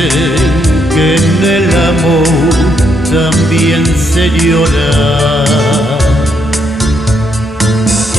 sé que en el amor también se llora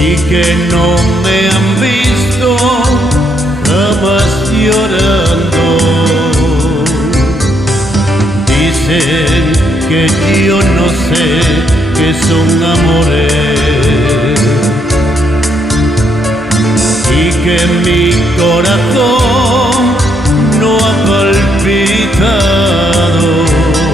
y que no me han visto jamás llorando. Dicen que yo no sé que son amores y que mi corazón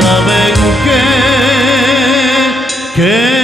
saben que, que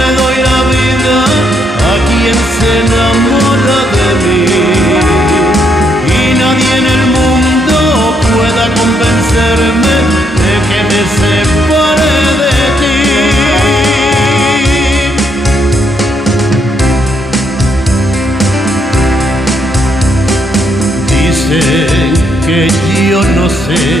Dicen que yo no sé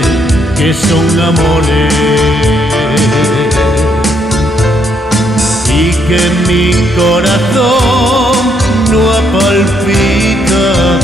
que son amores y que mi corazón no ha palpitado.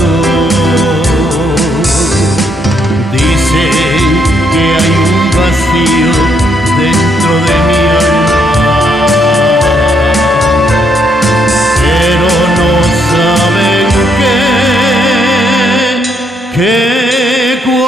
com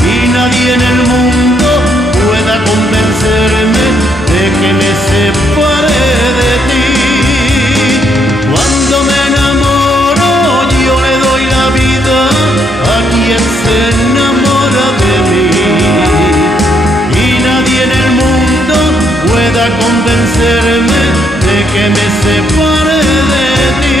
convencerme de que me separe de ti.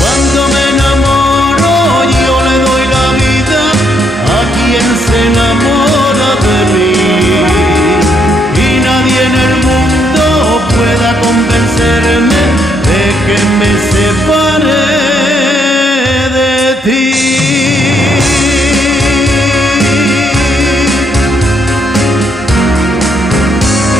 Cuando me enamoro yo le doy la vida a quien se enamora de mí. Y nadie en el mundo pueda convencerme de que me separe.